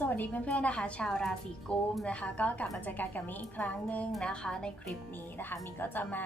สวัสดีเพื่อนๆนะคะ ชาวราศีกุมนะคะ ก็กลับมาเจอกันกับมิอีกครั้งหนึ่งนะคะ ในคลิปนี้นะคะมิก็จะมา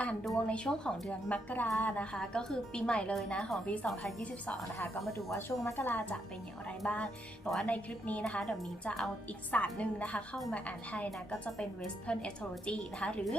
อ่านดวงในช่วงของเดือนมกรานะคะ ก็คือปีใหม่เลยนะของปี 2022 นะคะ ก็มาดูว่าช่วงมกราจะเป็นอย่างไรบ้างแต่ว่าในคลิปนี้นะคะเดี๋ยวมิจะเอาอีกศาสตร์หนึ่งนะคะ เข้ามาอ่านให้นะก็จะเป็น Western Astrology นะคะ หรือ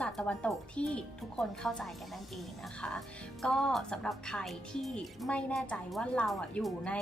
ศาสตร์ตะวันตกที่ทุกคนเข้าใจกันนั่นเองนะคะ ก็สำหรับใครที่ไม่แน่ใจว่าเราอะอยู่ใน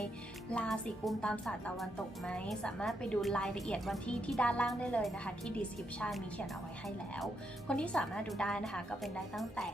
ราศีกุมตามศาสตร์ตะวันตกไหมสามารถไปดูรายละเอียดวันที่ที่ด้านล่างได้เลยนะคะ ที่ description มีเขียนเอาไว้ให้แล้ว คนที่สามารถดูได้นะคะ ก็เป็นได้ตั้งแต่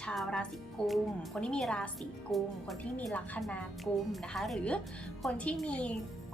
ชาวราศีกุม คนที่มีราศีกุม คนที่มีลัคนากุมนะคะ หรือคนที่มี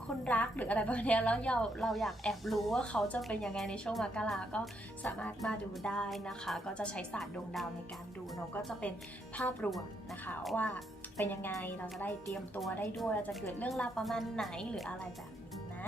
คนรักหรืออะไรประมาณนี้แล้วเราเราอยากแอบรู้ว่าเขาจะเป็นยังไงในช่วงมกราก็สามารถมาดูได้นะคะ ก็จะใช้ศาสตร์ดวงดาวในการดูเนาะก็จะเป็นภาพรวมนะคะว่าเป็นยังไงเราจะได้เตรียมตัวได้ด้วยเราจะเกิดเรื่องราวประมาณไหนหรืออะไรแบบนี้นะ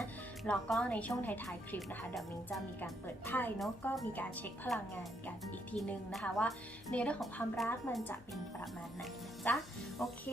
แล้วก็ในช่วงท้ายๆคลิปนะคะเดี๋ยวมิงจะมีการเปิดไพ่เนาะก็มีการเช็คพลังงานกันอีกทีนึงนะคะว่าในเรื่องของความรักมันจะเป็นประมาณไหนนะจ๊ะโอเค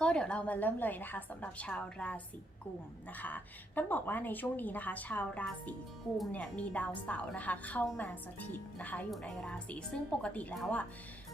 ก็เดี๋ยวเรามาเริ่มเลยนะคะสำหรับชาวราศีกุมนะคะต้องบอกว่าในช่วงนี้นะคะ ชาวราศีกุมเนี่ยมีดาวเสาร์นะคะ เข้ามาสถิตนะคะ อยู่ในราศีซึ่งปกติแล้วอะ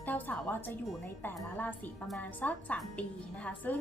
ดาวเสาร์ว่าจะอยู่ในแต่ละราศีประมาณสัก 3 ปีนะคะ ซึ่ง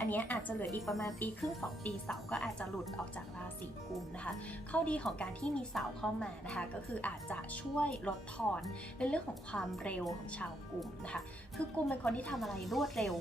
อันนี้อาจจะเหลืออีกประมาณปีครึ่ง2ปีเสาร์ก็อาจจะหลุดออกจากราศีกุมนะคะ ข้อดีของการที่มีเสาร์เข้ามานะคะ ก็คืออาจจะช่วยลดทอนในเรื่องของความเร็วของชาวกุมนะคะ คือกุมเป็นคนที่ทำอะไรรวดเร็ว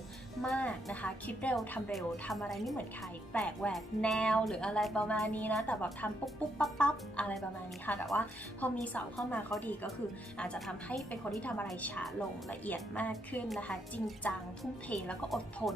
มากนะคะ คิดเร็วทำเร็วทำอะไรไม่เหมือนใคร แปลกแหวกแนวหรืออะไรประมาณนี้นะ แต่แบบทำปุ๊บปุ๊บปั๊บปั๊บอะไรประมาณนี้ค่ะ แต่ว่าพอมีเสาเข้ามาเขาดีก็คือ อาจจะทำให้เป็นคนที่ทำอะไรช้าลงละเอียดมากขึ้นนะคะ จริงจังทุ่มเทแล้วก็อดทน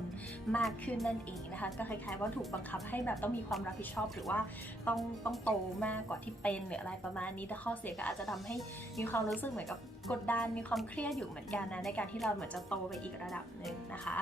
มากขึ้นนั่นเองนะคะ ก็คล้ายๆว่าถูกบังคับให้แบบต้องมีความรับผิดชอบ หรือว่าต้องต้องโตมากกว่าที่เป็นหรืออะไรประมาณนี้แต่ข้อเสียก็อาจจะทำให้มีความรู้สึกเหมือนกับกดดันมีความเครียดอยู่เหมือนกันนะในการที่เราเหมือนจะโตไปอีกระดับหนึ่งนะคะ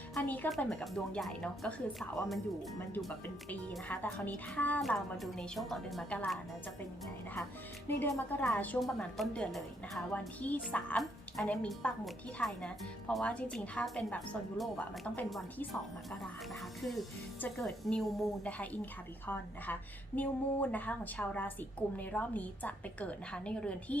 อันนี้ก็เป็นเหมือนกับดวงใหญ่เนาะก็คือเสาอะมันอยู่มันอยู่แบบเป็นปีนะคะ แต่คราวนี้ถ้าเรามาดูในช่วงขอเดือนมกรานะจะเป็นยังไงนะคะ ในเดือนมกราช่วงประมาณต้นเดือนเลยนะคะ วันที่ 3 อันนี้มีปักหมุดที่ไทยนะ เพราะว่าจริงๆ ถ้าเป็นแบบโซนยุโรปอะมันต้องเป็นวันที่ 2 มกรานะคะ คือจะเกิด New Moon นะคะ in Capricorn นะคะ New Moon นะคะของชาวราศีกุมในรอบนี้จะไปเกิดนะคะในเรือนที่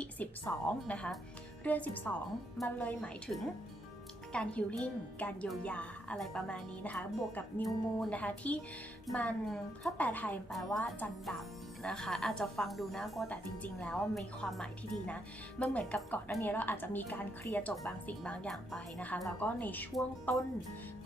12 นะคะ เรือน 12 มันเลยหมายถึง การฮิลลิ่งการเยียวยาอะไรประมาณนี้นะคะ บวกกับนิวมูนนะคะที่มันถ้าแปลไทยแปลว่าจันดับนะคะ อาจจะฟังดูน่ากลัวแต่จริง ๆ แล้วมีความหมายที่ดีนะ มันเหมือนกับก่อนหน้านี้เราอาจจะมีการเคลียร์จบบางสิ่งบางอย่างไปนะคะ แล้วก็ในช่วงต้น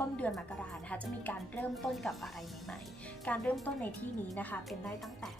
ต้นเดือนมกรานะคะจะมีการเริ่มต้นกับอะไรใหม่ ๆ การเริ่มต้นในที่นี้นะคะเป็นได้ตั้งแต่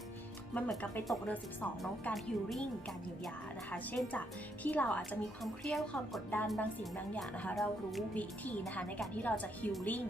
มันเหมือนกับไปตกเรือ 12เนาะการฮิลลิ่งการเยียวยานะคะ เช่นจากที่เราอาจจะมีความเครียดความกดดันบางสิ่งบางอย่างนะคะ เรารู้วิธีนะคะในการที่เราจะฮิลลิ่ง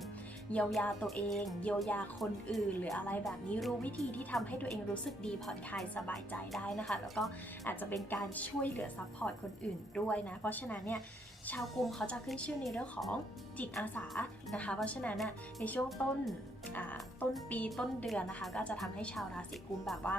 เยียวยาตัวเอง เยียวยาคนอื่น หรืออะไรแบบนี้รู้วิธีที่ทำให้ตัวเองรู้สึกดีผ่อนคลายสบายใจได้นะคะ แล้วก็อาจจะเป็นการช่วยเหลือซัพพอร์ตคนอื่นด้วยนะ เพราะฉะนั้นเนี่ย ชาวกรุงเขาจะขึ้นชื่อในเรื่องของจิตอาสานะคะ เพราะฉะนั้นน่ะในช่วงต้นต้นปีต้นเดือนนะคะ ก็จะทำให้ชาวราศีกุมแบบว่า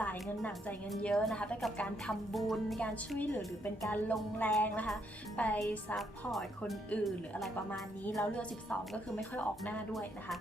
จ่ายเงินหนักจ่ายเงินเยอะนะคะ ไปกับการทำบุญในการช่วยเหลือหรือเป็นการลงแรงนะคะ ไปซัพพอร์ตคนอื่นหรืออะไรประมาณนี้ แล้วเรือ 12 ก็คือไม่ค่อยออกหน้าด้วยนะคะ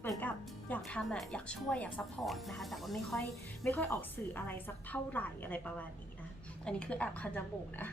เหมือนกับอยากทำอะอยากช่วยอยากซัพพอร์ตนะคะ แต่ว่าไม่ค่อยไม่ค่อยออกสื่ออะไรสักเท่าไหร่อะไรประมาณนี้นะ อันนี้คือแอบคันจมูกนะ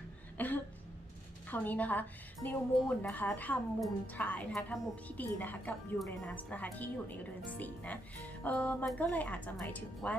คราวนี้นะคะนิวมูนนะคะทำมุมทรายนะคะทำมุมที่ดีนะคะกับยูเรนัสนะคะที่อยู่ในเรือนสีนะเออมันก็เลยอาจจะหมายถึงว่า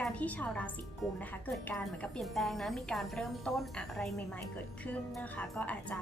การที่ชาวราศีกุมนะคะ เกิดการเหมือนกับเปลี่ยนแปลงนะมีการเริ่มต้นอะไรใหม่ ๆ เกิดขึ้นนะคะ ก็อาจจะ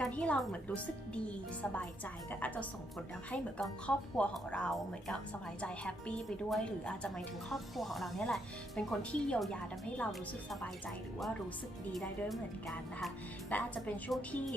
การที่เราเหมือนรู้สึกดีสบายใจก็อาจจะส่งผลทำให้เหมือนกับครอบครัวของเราเหมือนกับสบายใจแฮปปี้ไปด้วย หรืออาจจะหมายถึงครอบครัวของเราเนี่ยแหละ เป็นคนที่เยียวยาทำให้เรารู้สึกสบายใจหรือว่ารู้สึกดีได้ด้วยเหมือนกันนะคะ และอาจจะเป็นช่วงที่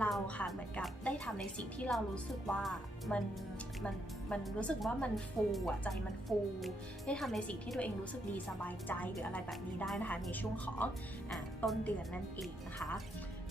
เราค่ะเหมือนกับได้ทำในสิ่งที่เรารู้สึกว่ามันมันมันรู้สึกว่ามันฟูอะใจมันฟู ได้ทำในสิ่งที่ตัวเองรู้สึกดีสบายใจหรืออะไรแบบนี้ได้นะคะ ในช่วงของอต้นเดือนนั่นเองนะคะ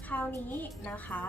คราวนี้นะคะ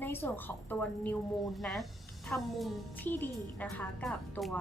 ในส่วนของตัว New Moon นะทำมุมที่ดีนะคะกับตัว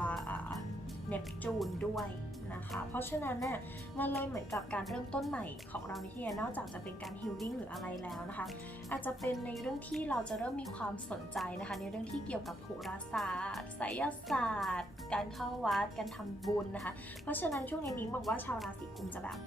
เนปจูนด้วยนะคะ เพราะฉะนั้นเนี่ยมันเลยเหมือนกับการเริ่มต้นใหม่ของเราในที่นี้นอกจากจะเป็นการฮิลลิ่งหรืออะไรแล้วนะคะ อาจจะเป็นในเรื่องที่เราจะเริ่มมีความสนใจนะคะ ในเรื่องที่เกี่ยวกับโหราศาสตร์ไสยศาสตร์ การเข้าวัด การทำบุญนะคะ เพราะฉะนั้นช่วงนี้นิ้งบอกว่าชาวราศีกุมจะแบบ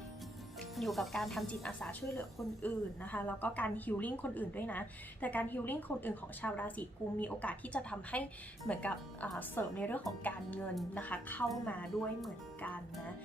อยู่กับการทำจิตอาสาช่วยเหลือคนอื่นนะคะ แล้วก็การฮิลลิ่งคนอื่นด้วยนะ แต่การฮิลลิ่งคนอื่นของชาวราศีกุมมีโอกาสที่จะทำให้เหมือนกับเสริมในเรื่องของการเงินนะคะ เข้ามาด้วยเหมือนกันนะ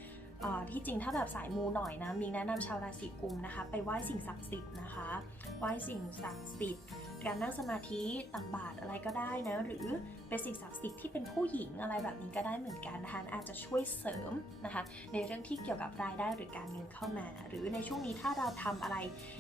ที่จริงถ้าแบบสายมูหน่อยนะ มีแนะนำชาวราศีกุมนะคะ ไปไหว้สิ่งศักดิ์สิทธิ์นะคะ ไหว้สิ่งศักดิ์สิทธิ์ การนั่งสมาธิตักบาตรอะไรก็ได้นะ หรือเป็นสิ่งศักดิ์สิทธิ์ที่เป็นผู้หญิงอะไรแบบนี้ก็ได้เหมือนกันนะคะอาจจะช่วยเสริมนะคะในเรื่องที่เกี่ยวกับรายได้หรือการเงินเข้ามา หรือในช่วงนี้ถ้าเราทำอะไร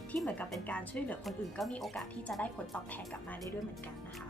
ที่เหมือนกับเป็นการช่วยเหลือคนอื่น ก็มีโอกาสที่จะได้ผลตอบแทนกลับมาได้ด้วยเหมือนกันนะคะ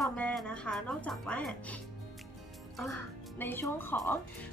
ต่อมานะคะ นอกจากว่า ในช่วงของ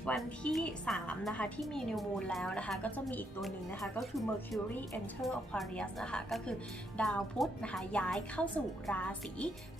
วันที่ 3 นะคะ ที่มี New Moon แล้วนะคะ ก็จะมีอีกตัวหนึ่งนะคะ ก็คือ Mercury Enter Aquarius นะคะ ก็คือดาวพุธนะคะ ย้ายเข้าสู่ราศี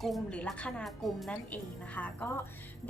กุมหรือลัคนากุมนั่นเองนะคะ ก็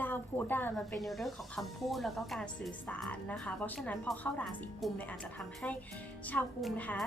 ดาวพุธอะมันเป็นในเรื่องของคำพูดแล้วก็การสื่อสารนะคะ เพราะฉะนั้นพอเข้าราศีกุมเนี่ยอาจจะทำให้ชาวกุมนะคะ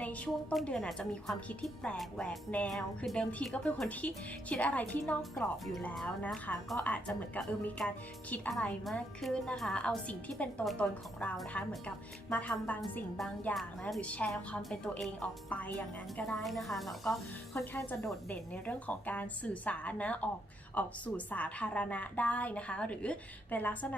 ในช่วงต้นเดือนอาจจะมีความคิดที่แปลกแหวกแนว คือเดิมทีก็เป็นคนที่คิดอะไรที่นอกกรอบอยู่แล้วนะคะ ก็อาจจะเหมือนกับเออมีการคิดอะไรมากขึ้นนะคะ เอาสิ่งที่เป็นตัวตนของเรานะคะเหมือนกับมาทำบางสิ่งบางอย่างนะหรือแชร์ความเป็นตัวเองออกไปอย่างนั้นก็ได้นะคะแล้วก็ค่อนข้างจะโดดเด่นในเรื่องของการสื่อสารนะออกออกสู่สาธารณะได้นะคะ หรือเป็นลักษณ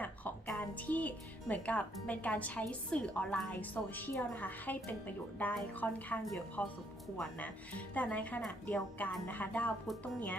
ะของการที่เหมือนกับเป็นการใช้สื่อออนไลน์โซเชียลนะคะให้เป็นประโยชน์ได้ค่อนข้างเยอะพอสมควรนะ แต่ในขณะเดียวกันนะคะ ดาวพุธตรงเนี้ย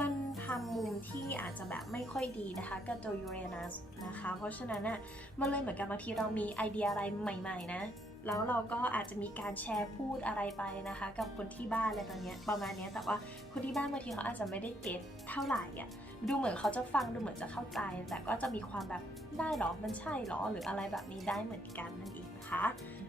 มันทำมุมที่อาจจะแบบไม่ค่อยดีนะคะกับตัวยูเรนัสนะคะ เพราะฉะนั้นน่ะมันเลยเหมือนกับบางทีเรามีไอเดียอะไรใหม่ๆนะแล้วเราก็อาจจะมีการแชร์พูดอะไรไปนะคะ กับคนที่บ้านอะไรตอนเนี้ยประมาณเนี้ยแต่ว่าคนที่บ้านบางทีเขาอาจจะไม่ได้เก็ตเท่าไหร่อะดูเหมือนเขาจะฟังดูเหมือนจะเข้าใจ แต่ก็จะมีความแบบได้หรอมันใช่หรอหรืออะไรแบบนี้ได้เหมือนกันนั่นเองนะคะ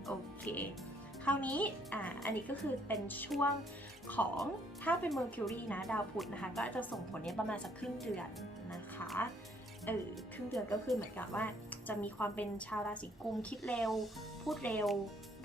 โอเค คราวนี้อ่าอันนี้ก็คือเป็นช่วงของถ้าเป็น Mercury นะดาวพุธนะคะ ก็จะส่งผลเนี้ยประมาณสักครึ่งเดือนนะคะเออครึ่งเดือนก็คือเหมือนกับว่าจะมีความเป็นชาวราศีกุมคิดเร็ว พูดเร็ว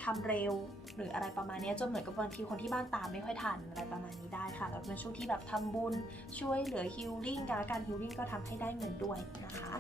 ทำเร็วหรืออะไรประมาณเนี้ยจนเหมือนกับบางทีคนที่บ้านตามไม่ค่อยทันอะไรประมาณนี้ได้ค่ะแล้วเป็นช่วงที่แบบทำบุญช่วยเหลือฮิลลิ่งการการฮิลลิ่งก็ทำให้ได้เงินด้วยนะคะ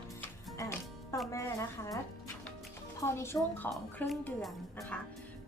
อ่าต่อมานะคะ พอในช่วงของครึ่งเดือนนะคะ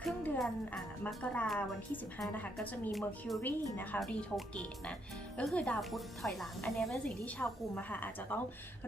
ครึ่งเดือนอมกราวันที่ 15 นะคะ ก็จะมี Mercury นะคะ retrograde นะ ก็คือดาวพุธถอยหลัง อันนี้เป็นสิ่งที่ชาวกลุ่มอะค่ะ อาจจะต้อง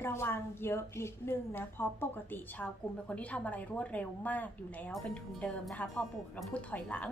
ระวังเยอะนิดนึงนะ เพราะปกติชาวกลุ่มเป็นคนที่ทำอะไรรวดเร็วมากอยู่แล้ว เป็นทุนเดิมนะคะ พอปลูกเราพูดถอยหลัง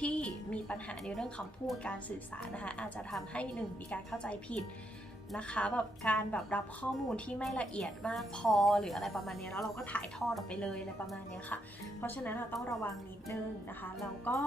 ที่มีปัญหาในเรื่องคำพูดการสื่อสารนะคะ อาจจะทำให้หนึ่งมีการเข้าใจผิด นะคะแบบการแบบรับข้อมูลที่ไม่ละเอียดมากพอหรืออะไรประมาณนี้แล้วเราก็ถ่ายทอดออกไปเลยอะไรประมาณนี้ค่ะ เพราะฉะนั้นเราต้องระวังนิดนึงนะคะแล้วก็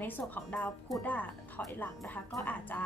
ในส่วนของดาวพุธอะถอยหลังนะคะ ก็อาจจะ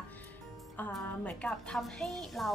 เอ่อเหมือนกับทำให้เรา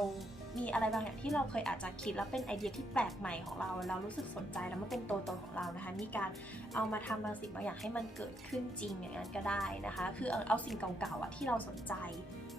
มีอะไรบางอย่างที่เราเคยอาจจะคิดแล้วเป็นไอเดียที่แปลกใหม่ของเรา เรารู้สึกสนใจแล้วมันเป็นตัวตนของเรานะคะ มีการเอามาทำบางสิ่งบางอย่างให้มันเกิดขึ้นจริงอย่างนั้นก็ได้นะคะ คือเอาสิ่งเก่าๆอะที่เราสนใจ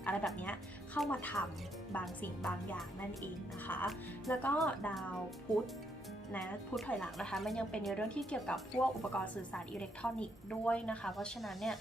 อะไรแบบนี้เข้ามาทำบางสิ่งบางอย่างนั่นเองนะคะ แล้วก็ดาวพุธนะพุธถอยหลังนะคะ มันยังเป็นในเรื่องที่เกี่ยวกับพวกอุปกรณ์สื่อสารอิเล็กทรอนิกส์ด้วยนะคะ เพราะฉะนั้นเนี่ย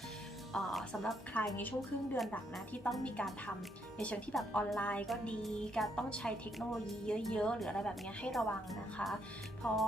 สำหรับใครในช่วงครึ่งเดือนหลังนะที่ต้องมีการทำในเชิงที่แบบออนไลน์ก็ดี การต้องใช้เทคโนโลยีเยอะๆ หรืออะไรแบบเนี้ยให้ระวังนะคะ เพราะ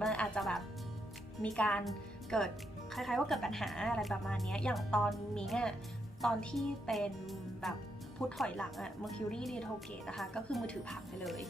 มันอาจจะแบบมีการเกิดคล้ายๆว่าเกิดปัญหาอะไรประมาณเนี้ยอย่างตอนนี้เนี่ยตอนที่เป็นแบบพุทถอยหลังอะ Mercury retrograde นะคะ ก็คือมือถือพังไปเลย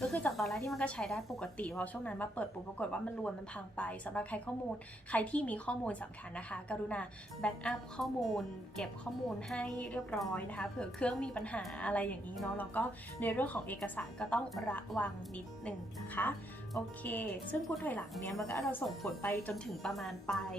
ก็คือจากตอนแรกที่มันก็ใช้ได้ปกติพอช่วงนั้นมาเปิดปุ๊บปรากฏว่ามันรวนมันพังไปสำหรับใครข้อมูล ใครที่มีข้อมูลสำคัญนะคะ กรุณาแบ็กอัพข้อมูล เก็บข้อมูลให้เรียบร้อยนะคะเผื่อเครื่องมีปัญหาอะไรอย่างนี้เนาะแล้วก็ในเรื่องของเอกสารก็ต้องระวังนิดหนึ่งนะคะโอเค ซึ่งพุทถอยหลังเนี้ยมันก็จะส่งผลไปจนถึงประมาณปลาย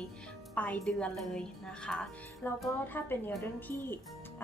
ปลายเดือนเลยนะคะ แล้วก็ถ้าเป็นในเรื่องที่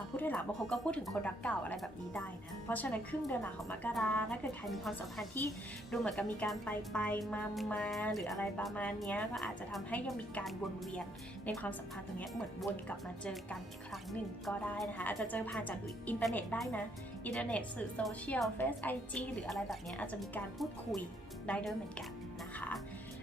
พูดถึงหลังบางคนก็พูดถึงคนรักเก่าอะไรแบบนี้ได้นะ เพราะฉะนั้นครึ่งเดือนหลังของมกราถ้าเกิดใครมีความสัมพันธ์ที่ดูเหมือนกับมีการไปไปมามาหรืออะไรประมาณนี้ก็อาจจะทำให้ยังมีการวนเวียนในความสัมพันธ์ตรงนี้เหมือนวนกลับมาเจอกันอีกครั้งหนึ่งก็ได้นะคะ อาจจะเจอผ่านจากอินเทอร์เน็ตได้นะอินเทอร์เน็ตสื่อโซเชียลเฟซไอจีหรืออะไรแบบนี้อาจจะมีการพูดคุยได้ด้วยเหมือนกันนะคะ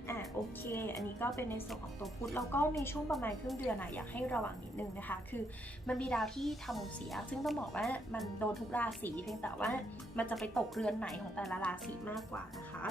อ่าโอเค อันนี้ก็เป็นในส่วนของตัวพุธแล้วก็ในช่วงประมาณครึ่งเดือนอะอยากให้ระวังนิดนึงนะคะ คือมันมีดาวที่ทำเสีย ซึ่งต้องบอกว่ามันโดนทุกราศีเพียงแต่ว่ามันจะไปตกเรือนไหนของแต่ละราศีมากกว่านะคะ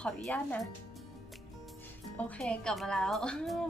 ขออนุญาตนะ โอเคกลับมาแล้ว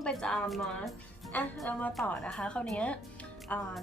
ไปจามมาอะเรามาต่อนะคะคราวนี้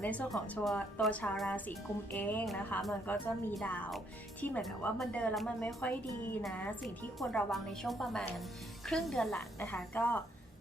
ในส่วนของตัวตัวชาวราศีกุมเองนะคะ มันก็จะมีดาวที่เหมือนกับว่ามันเดินแล้วมันไม่ค่อยดีนะ สิ่งที่ควรระวังในช่วงประมาณครึ่งเดือนหลังนะคะ ก็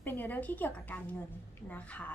เป็นเรื่องที่เกี่ยวกับการเงินนะคะ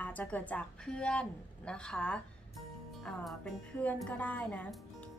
อาจจะเกิดจากเพื่อนนะคะเป็นเพื่อนก็ได้นะ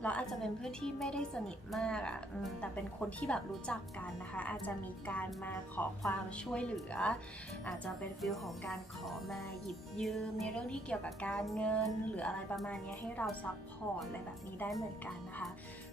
เราอาจจะเป็นเพื่อนที่ไม่ได้สนิทมากอะ่ะแต่เป็นคนที่แบบรู้จักกันนะคะ อาจจะมีการมาขอความช่วยเหลือ อาจจะเป็นฟิลของการขอมาหยิบยืม ในเรื่องที่เกี่ยวกับการเงิน หรืออะไรประมาณนี้ให้เราซัพพอร์ตอะไรแบบนี้ได้เหมือนกันนะคะ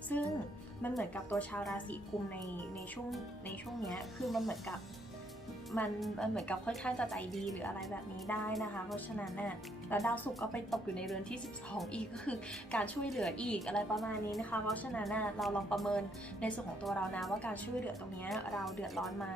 ซึ่งมันเหมือนกับตัวชาวราศีกุมในในช่วงในช่วงนี้คือมันเหมือนกับ มันมันเหมือนกับค่อนข้างจะใจดีหรืออะไรแบบนี้ได้นะคะ เพราะฉะนั้นน่ะแล้วดาวศุกร์ก็ไปตกอยู่ในเรือนที่ 12 อีกก็คือการช่วยเหลืออีกอะไรประมาณนี้นะคะ เพราะฉะนั้นน่ะเราลองประเมินในส่วนของตัวเรานะว่าการช่วยเหลือตรงนี้เราเดือดร้อนไหม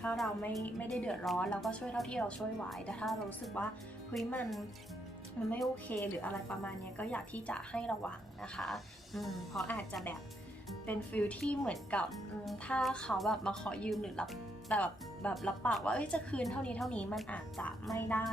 ถ้าเราไม่ไม่ได้เดือดร้อนเราก็ช่วยเท่าที่เราช่วยไหวแต่ถ้าเรารู้สึกว่าเฮ้ยมันมันไม่โอเค หรืออะไรประมาณนี้ก็อยากที่จะให้ระวังนะคะ อืมเพราะอาจจะแบบ เป็นฟิลที่เหมือนกับถ้าเขาแบบมาขอยืมหรือรับแบบแบบรับปากว่าจะคืนเท่านี้เท่านี้มันอาจจะไม่ได้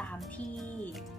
ตามที่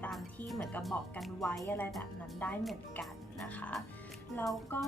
ตามที่เหมือนกับบอกกันไว้อะไรแบบนั้นได้เหมือนกันนะคะแล้วก็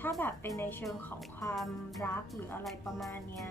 ถ้าแบบเป็นในเชิงของความรักหรืออะไรประมาณนี้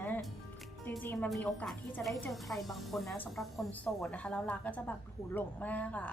จริงๆมันมีโอกาสที่จะได้เจอใครบางคนนะสำหรับคนโสดนะคะแล้วรักก็จะแบบหูหลงมากอะ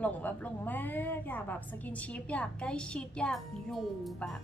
หลงแบบหลงมากอยากแบบสกินชิปอยากใกล้ชิดอยากอยู่แบบ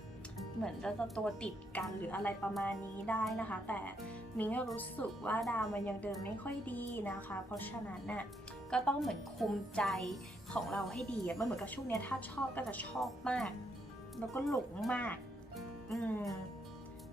เหมือนเราจะตัวติดกันหรืออะไรประมาณนี้ได้นะคะ แต่มิ้งก็รู้สึกว่าดาวมันยังเดินไม่ค่อยดีนะคะ เพราะฉะนั้นน่ะก็ต้องเหมือนคุมใจของเราให้ดีมันเหมือนกับช่วงนี้ถ้าชอบก็จะชอบมาก แล้วก็หลงมาก อืม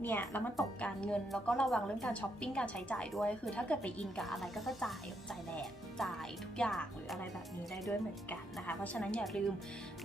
เนี่ยแล้วมันตกการเงิน แล้วก็ระวังเรื่องการช้อปปิ้งการใช้จ่ายด้วย คือถ้าเกิดไปอินกับอะไรก็จะจ่ายจ่ายแหลกจ่ายทุกอย่างหรืออะไรแบบนี้ได้ด้วยเหมือนกันนะคะ เพราะฉะนั้นอย่าลืม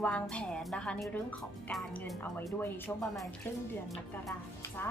วางแผนนะคะ ในเรื่องของการเงินเอาไว้ด้วยในช่วงประมาณครึ่งเดือนมกราคมจ้ะ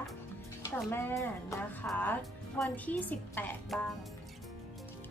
ต่อแม่นะคะ วันที่ 18 บ้าง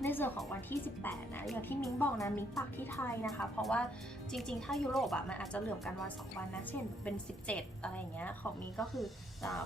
ในส่วนของวันที่ 18 นะ อย่างที่มิ้งบอกนะ มิ้งปักที่ไทยนะคะ เพราะว่าจริง ๆ ถ้ายุโรปอะมันอาจจะเหลื่อมกันวัน 2 วันนะ เช่นเป็น 17 อะไรอย่างเงี้ย ของมิ้งก็คือ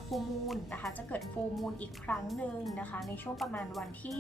ฟูมูลนะคะจะเกิดฟูมูลอีกครั้งหนึ่งนะคะในช่วงประมาณวันที่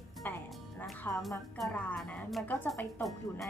18 นะคะมกรานะมันก็จะไปตกอยู่ใน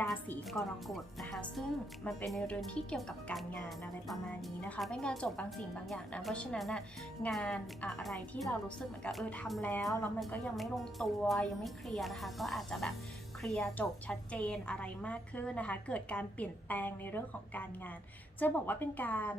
ราศีกรกฎนะคะซึ่งมันเป็นในเรือนที่เกี่ยวกับการงานอะไรประมาณนี้นะคะเป็นการจบบางสิ่งบางอย่างนะเพราะฉะนั้นอะงานอะไรที่เรารู้สึกเหมือนกับเออทำแล้วแล้วมันก็ยังไม่ลงตัวยังไม่เคลียร์นะคะ ก็อาจจะแบบ เคลียร์จบชัดเจนอะไรมากขึ้นนะคะ เกิดการเปลี่ยนแปลงในเรื่องของการงาน จะบอกว่าเป็นการ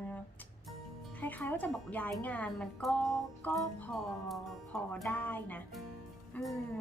คล้ายๆว่าจะบอกย้ายงานมันก็ก็พอพอได้นะ อืม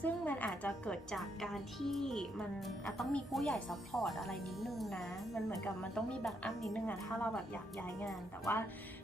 ซึ่งมันอาจจะเกิดจากการที่มันอาจต้องมีผู้ใหญ่ซัพพอร์ตอะไรนิดนึงนะ มันเหมือนกับมันต้องมีแบ็กอัพนิดนึงอะถ้าเราแบบอยากย้ายงาน แต่ว่า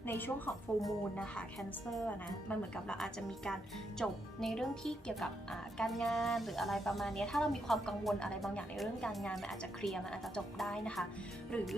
ในช่วงของฟูมูลนะคะแคนเซอร์นะ มันเหมือนกับเราอาจจะมีการจบในเรื่องที่เกี่ยวกับการงานหรืออะไรประมาณนี้ ถ้าเรามีความกังวลอะไรบางอย่างในเรื่องการงาน มันอาจจะเคลียร์ มันอาจจะจบได้นะคะ หรือ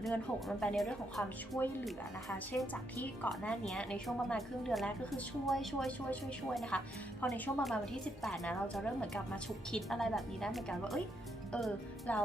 เรือนหกมันไปในเรื่องของความช่วยเหลือนะคะ เช่นจากที่ก่อนหน้านี้ในช่วงประมาณครึ่งเดือนแรกก็คือช่วยช่วยช่วยช่วยช่วยนะคะ พอในช่วงประมาณวันที่ 18 นะ เราจะเริ่มเหมือนกับมาฉุกคิดอะไรแบบนี้ได้เหมือนกันว่า เอ้ย เออ เรา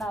เรา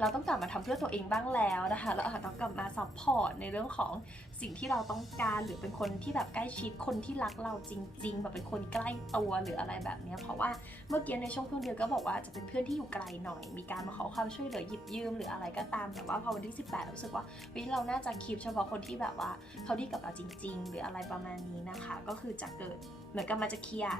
เราต้องกลับมาทำเพื่อตัวเองบ้างแล้วนะคะเราอาจต้องกลับมาซัพพอร์ตในเรื่องของสิ่งที่เราต้องการ หรือเป็นคนที่แบบใกล้ชิดคนที่รักเราจริง ๆ แบบเป็นคนใกล้ตัวหรืออะไรแบบนี้เพราะว่าเมื่อกี้ในช่วงครึ่งเดือนก็บอกว่าจะเป็นเพื่อนที่อยู่ไกลหน่อย มีการมาขอความช่วยเหลือหยิบยืมหรืออะไรก็ตามแต่ว่าพอวันที่ 18 รู้สึกว่าวิเราน่าจะคีบเฉพาะคนที่แบบว่าเขาดีกับเราจริง ๆ หรืออะไรประมาณนี้นะคะ ก็คือจะเกิดเหมือนกับมาจะเคลียร์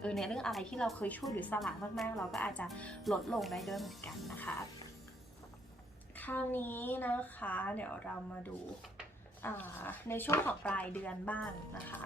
เออในเรื่องอะไรที่เราเคยช่วยหรือสละมากๆ เราก็อาจจะลดลงได้ด้วยเหมือนกันนะคะ คราวนี้นะคะ เดี๋ยวเรามาดูในช่วงของปลายเดือนบ้างนะคะ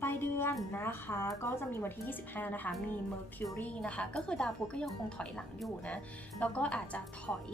ปลายเดือนนะคะก็จะมีวันที่ 25 นะคะ มี Mercury นะคะ ก็คือดาวพุธก็ยังคงถอยหลังอยู่นะ แล้วก็อาจจะถอย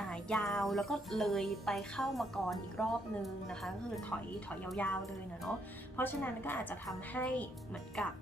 อยาวแล้วก็เลยไปเข้ามาก่อนอีกรอบนึงนะคะ ก็คือถอยถอยยาวๆเลยนะเนาะ เพราะฉะนั้นก็อาจจะทำให้เหมือนกับ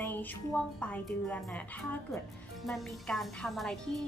ในช่วงปลายเดือนนะถ้าเกิดมันมีการทำอะไรที่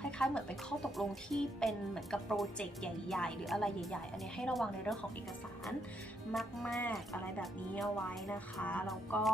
คล้ายๆ เหมือนเป็นข้อตกลงที่เป็นเหมือนกับโปรเจกต์ใหญ่ ๆ หรืออะไรใหญ่ ๆ อันนี้ให้ระวังในเรื่องของเอกสารมาก ๆ อะไรแบบนี้เอาไว้นะคะ แล้วก็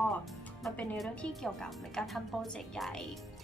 มันเป็นในเรื่องที่เกี่ยวกับในการทำโปรเจกต์ใหญ่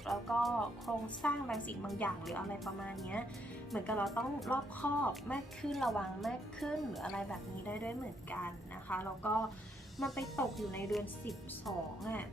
แล้วก็โครงสร้างบางสิ่งบางอย่างหรืออะไรประมาณนี้เหมือนกับเราต้องรอบคอบมากขึ้นระวังมากขึ้นหรืออะไรแบบนี้ได้ด้วยเหมือนกันนะคะ แล้วก็มันไปตกอยู่ในเดือน 12อะ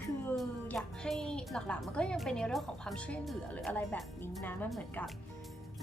คืออยากให้หลักๆ มันก็ยังเป็นในเรื่องของความช่วยเหลือหรืออะไรแบบนี้นะมันเหมือนกับ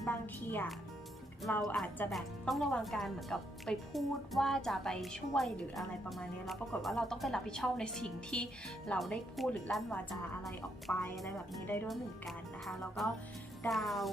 บางทีอะเราอาจจะแบบต้องระวังการเหมือนกับไปพูดว่าจะไปช่วยหรืออะไรประมาณนี้แล้วปรากฏว่าเราต้องไปรับผิดชอบในสิ่งที่เราได้พูดหรือลั่นวาจาอะไรออกไปอะไรแบบนี้ได้ด้วยเหมือนกันนะคะ แล้วก็ดาว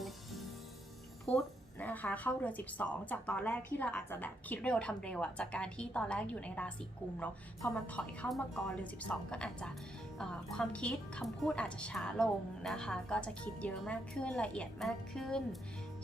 พุธ นะคะเข้าเรือ 12 จากตอนแรกที่เราอาจจะแบบคิดเร็วทำเร็วอะจากการที่ตอนแรกอยู่ในราศีกุมเนาะพอมันถอยเข้ามากรเรือ 12 ก็อาจจะความคิดคำพูดอาจจะช้าลงนะคะ ก็จะคิดเยอะมากขึ้นละเอียดมากขึ้น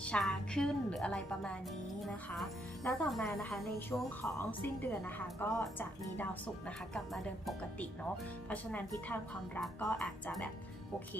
ช้าขึ้นหรืออะไรประมาณนี้นะคะ แล้วต่อมานะคะในช่วงของสิ้นเดือนนะคะ ก็จะมีดาวศุกร์นะคะ กลับมาเดินปกติเนาะเพราะฉะนั้นทิศทางความรักก็อาจจะแบบโอเค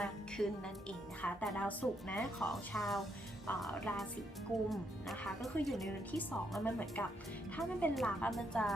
มากขึ้นนั่นเองนะคะ แต่ดาวศุกร์นะของชาวราศีกุมนะคะ ก็คืออยู่ในเรือนที่2มันเหมือนกับ ถ้ามันเป็นลักมันจะ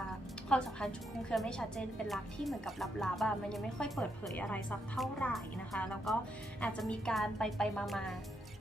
ความสัมพันธ์คุมเครือไม่ชัดเจนเป็นลักที่เหมือนกับลับๆอะมันยังไม่ค่อยเปิดเผยอะไรสักเท่าไหร่นะคะ แล้วก็อาจจะมีการไปไปมามา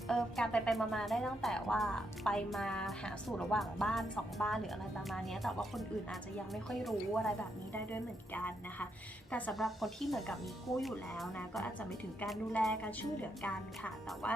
เออการไปไปมาๆได้ตั้งแต่ว่าไปมาหาสู่ระหว่างบ้าน 2 บ้านหรืออะไรประมาณนี้แต่ว่าคนอื่นอาจจะยังไม่ค่อยรู้อะไรแบบนี้ได้ด้วยเหมือนกันนะคะ แต่สำหรับคนที่เหมือนกับมีคู่อยู่แล้วนะก็อาจจะไม่ถึงการดูแลการช่วยเหลือกันค่ะ แต่ว่า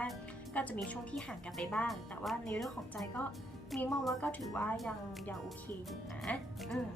ก็จะมีช่วงที่ห่างกันไปบ้าง แต่ว่าในเรื่องของใจก็มีมองว่าก็ถือว่ายังยังโอเคอยู่นะ อืม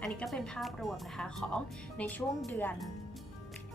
อันนี้ก็เป็นภาพรวมนะคะของในช่วงเดือน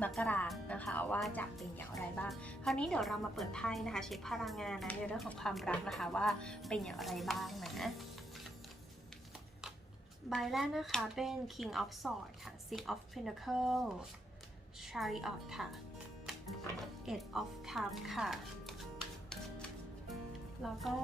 มกรานะคะว่าจะเป็นอย่างไรบ้าง คราวนี้เดี๋ยวเรามาเปิดไพ่นะคะ เช็คพลังงานนะในเรื่องของความรักนะคะว่าเป็นอย่างไรบ้างนะใบแรกนะคะเป็น King of Swords ค่ะ Six of Pentacles Chariot ค่ะ Eight of Cups ค่ะ แล้วก็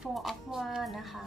Four of Wands นะคะ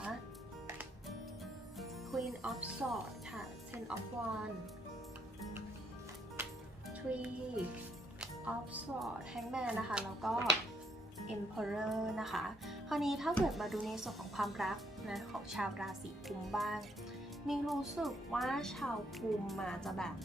Queen of Swords ค่ะ Ten of Wands Three of Swords Hangman นะคะ แล้วก็ Emperor นะคะ คราวนี้ถ้าเกิดมาดูในส่วนของความรักนะของชาวราศีกุมบ้าง มีรู้สึกว่าชาวกุมมาจะแบบ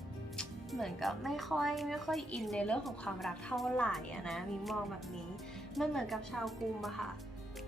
เหมือนกับไม่ค่อยไม่ค่อยอินในเรื่องของความรักเท่าไหร่นะมีมองแบบนี้ มันเหมือนกับชาวกุมอะค่ะ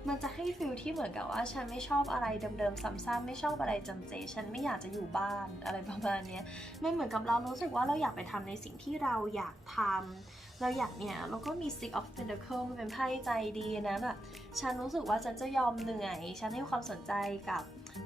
มันจะให้ฟิลที่เหมือนกับว่าฉันไม่ชอบอะไรเดิมๆซ้ำๆไม่ชอบอะไรจำเจ ฉันไม่อยากจะอยู่บ้านอะไรประมาณนี้ไม่เหมือนกับเรารู้สึกว่าเราอยากไปทำในสิ่งที่เราอยากทำเราอยากเนี่ยเราก็มี Six of pentacle มันเป็นไพ่ใจดีนะแบบฉันรู้สึกว่าฉันจะยอมเหนื่อย ฉันให้ความสนใจกับ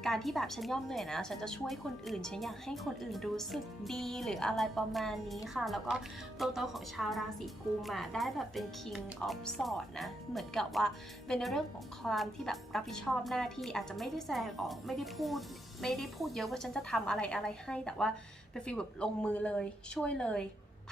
การที่แบบฉันยอมเหนื่อยนะ ฉันจะช่วยคนอื่น ฉันอยากให้คนอื่นรู้สึกดีหรืออะไรประมาณนี้ค่ะ แล้วก็ตัวตของชาวราศีกุมอะได้แบบเป็น King of Swords นะ เหมือนกับว่าเป็นในเรื่องของความที่แบบรับผิดชอบหน้าที่อาจจะไม่ได้แสดงออกไม่ได้พูดไม่ได้พูดเยอะว่าฉันจะทำอะไรอะไรให้ แต่ว่าเป็นฟีลแบบลงมือเลย ช่วยเลย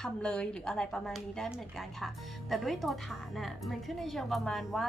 ทำเลยหรืออะไรประมาณนี้ได้เหมือนกันค่ะ แต่ด้วยตัวฐานอะมันขึ้นในเชิงประมาณว่า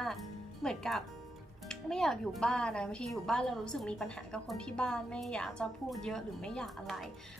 เหมือนกับ ไม่อยากอยู่บ้านนะบางทีอยู่บ้านเรารู้สึกมีปัญหากับคนที่บ้านไม่อยากจะพูดเยอะหรือไม่อยากอะไร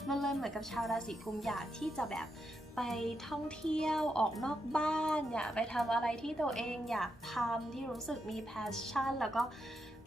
มันเลยเหมือนกับชาวราศีกุมอยากที่จะแบบไปท่องเที่ยวออกนอกบ้านอยากไปทำอะไรที่ตัวเองอยากทำที่รู้สึกมีแพชชั่น แล้วก็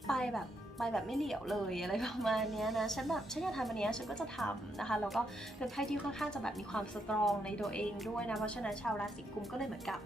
ไปแบบไปแบบไม่เหลียวเลยอะไรประมาณนี้นะฉันแบบฉันอยากทำอันนี้ฉันก็จะทำนะคะแล้วก็เป็นไพ่ที่ค่อนข้างจะแบบมีความสตรองในตัวเองด้วยนะเพราะฉะนั้นชาวราศีกุมก็เลยเหมือนกับ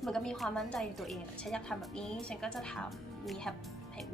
เหมือนกับมีความมั่นใจในตัวเองฉันอยากทำแบบนี้ฉันก็จะทำมีแฮป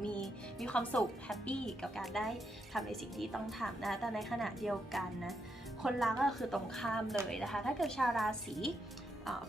มีมีความสุขแฮปปี้กับการได้ทำในสิ่งที่ต้องทำนะแต่ในขณะเดียวกันนะคนรักก็คือตรงข้ามเลยนะคะ ถ้าเกิดชาวราศี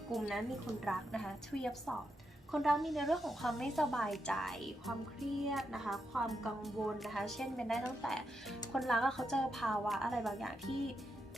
กลุ่มนั้นมีคนรักนะคะทวีปสอบคนรักมีในเรื่องของความไม่สบายใจ ความเครียดนะคะ ความกังวลนะคะ เช่นเป็นได้ตั้งแต่คนรักเขาเจอภาวะอะไรบางอย่างที่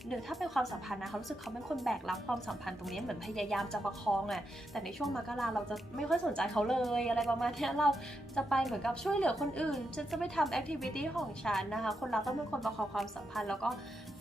หรือถ้าเป็นความสัมพันธ์นะเขารู้สึกเขาเป็นคนแบกรับความสัมพันธ์ตรงนี้เหมือนพยายามจะประคองอะแต่ในช่วงมกราเราจะไม่ค่อยสนใจเขาเลยอะไรประมาณนี้เราจะไปเหมือนกับช่วยเหลือคนอื่นฉันจะไปทำแอคทิวิตี้ของฉันนะคะ คนเราต้องเป็นคนประคองความสัมพันธ์แล้วก็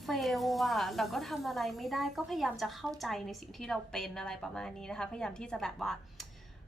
เฟลอะเราก็ทำอะไรไม่ได้ก็พยายามจะเข้าใจในสิ่งที่เราเป็นอะไรประมาณนี้นะคะ พยายามที่จะแบบว่า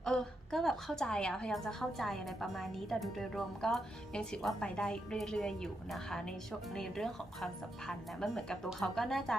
เออ ก็แบบเข้าใจอะพยายามจะเข้าใจอะไรประมาณนี้ แต่ดูโดยรวมก็ยังถือว่าไปได้เรื่อยๆอยู่นะคะ ในช่วงในเรื่องของความสัมพันธ์นะมันเหมือนกับตัวเขาก็น่าจะ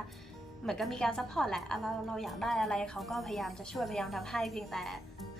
เหมือนกับมีการซัพพอร์ตแหละเราเราอยากได้อะไรเขาก็พยายามจะช่วยพยายามทำให้เพียงแต่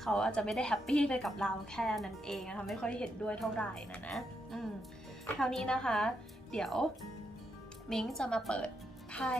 เขาอาจจะไม่ได้แฮปปี้ไปกับเราแค่นั้นเองนะคะไม่ค่อยเห็นด้วยเท่าไหร่นะนะอืมคราวนี้นะคะ เดี๋ยวมิงจะมาเปิดไพ่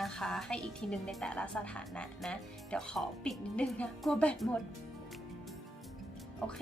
นะคะ ให้อีกทีหนึ่งในแต่ละสถานะนะ เดี๋ยวขอปิดนิดนึงนะกลัวแบตหมด โอเค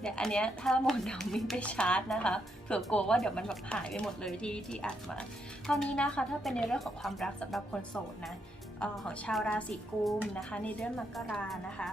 เดี๋ยวอันเนี้ยถ้าหมดเดี๋ยวมิงไปชาร์จนะคะเผื่อกลัวว่าเดี๋ยวมันแบบหายไปหมดเลยที่ที่อัดมาคราวนี้นะคะถ้าเป็นในเรื่องของความรักสำหรับคนโสดนะออของชาวราศีกุมนะคะ ในเดือนมกรานะคะ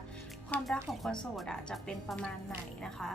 ความรักของคนโสดอะจะเป็นประมาณไหนนะคะ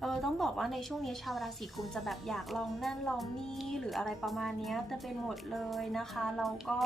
เออต้องบอกว่าในช่วงนี้ชาวราศีกุมจะแบบอยากลองนั่นลองนี่หรืออะไรประมาณนี้ยเต็มไปหมดเลยนะคะ เราก็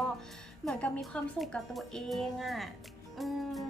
เหมือนกับมีความสุขกับตัวเองอะ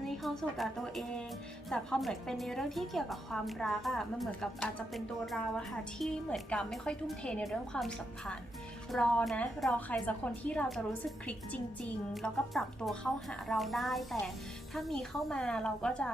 มีความสุขกับตัวเอง แต่พอเหมือนเป็นในเรื่องที่เกี่ยวกับความรักอะมันเหมือนกับอาจจะเป็นตัวเราอะค่ะที่เหมือนกับไม่ค่อยทุ่มเทในเรื่องความสัมพันธ์ รอนะ รอใครสักคนที่เราจะรู้สึกคลิกจริง ๆ แล้วก็ปรับตัวเข้าหาเราได้ แต่ถ้ามีเข้ามาเราก็จะ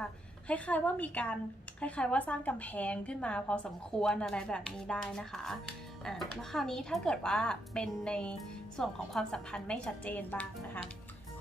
คล้ายๆว่ามีการคล้ายๆว่าสร้างกำแพงขึ้นมาพอสมควรอะไรแบบนี้ได้นะคะอะแล้วคราวนี้ถ้าเกิดว่าเป็นในส่วนของความสัมพันธ์ไม่ชัดเจนบ้างนะคะ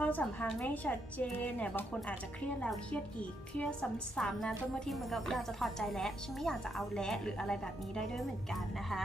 ความสัมพันธ์ไม่ชัดเจนเนี่ยบางคนอาจจะเครียดแล้วเครียดอีกเครียดซ้ำๆนะจนบางทีเหมือนกับอยากจะถอดใจแล้วฉันไม่อยากจะเอาแล้วหรืออะไรแบบนี้ได้ด้วยเหมือนกันนะคะ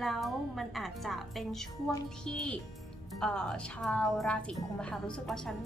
แล้วมันอาจจะเป็นช่วงที่ ชาวราศีกุมนะคะรู้สึกว่าฉัน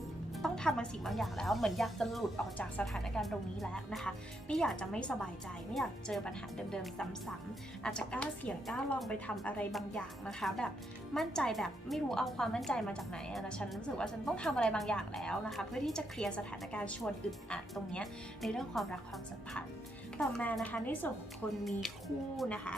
ต้องทำบางสิ่งบางอย่างแล้ว เหมือนอยากจะหลุดออกจากสถานการณ์ตรงนี้แล้วนะคะ ไม่อยากจะไม่สบายใจ ไม่อยากเจอปัญหาเดิมๆซ้ำๆอาจจะกล้าเสี่ยงกล้าลองไปทำอะไรบางอย่างนะคะ แบบมั่นใจแบบไม่รู้เอาความมั่นใจมาจากไหนนะฉันรู้สึกว่าฉันต้องทำอะไรบางอย่างแล้วนะคะ เพื่อที่จะเคลียร์สถานการณ์ชวนอึดอัดตรงนี้ในเรื่องความรักความสัมพันธ์ ต่อมานะคะในส่วนของคนมีคู่นะคะ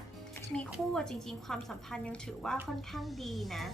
มีคู่จริง ๆ ความสัมพันธ์ยังถือว่าค่อนข้างดีนะ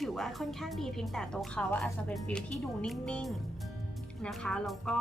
ถือว่าค่อนข้างดีเพียงแต่ตัวเขาอะอาจจะเป็นฟิลที่ดูนิ่งๆนะคะแล้วก็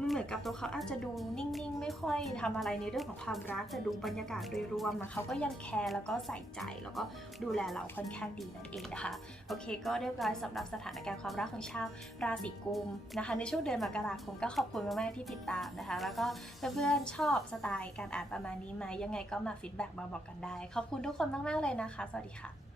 มันเหมือนกับตัวเขาอาจจะดูนิ่งๆ ไม่ค่อยทำอะไรในเรื่องของความรักแต่ดูบรรยากาศโดยรวมอะเขาก็ยังแคร์แล้วก็ใส่ใจแล้วก็ดูแลเราค่อนข้างดีนั่นเองนะคะโอเค ก็เรียบร้อยสำหรับสถานการณ์ความรักของชาวราศีกุมนะคะในช่วงเดือนมกราคมก็ขอบคุณมากๆที่ติดตามนะคะ แล้วก็เพื่อนๆชอบสไตล์การอ่านประมาณนี้ไหมยังไงก็มาฟีดแบ็กมาบอกกันได้ ขอบคุณทุกคนมากๆเลยนะคะ สวัสดีค่ะ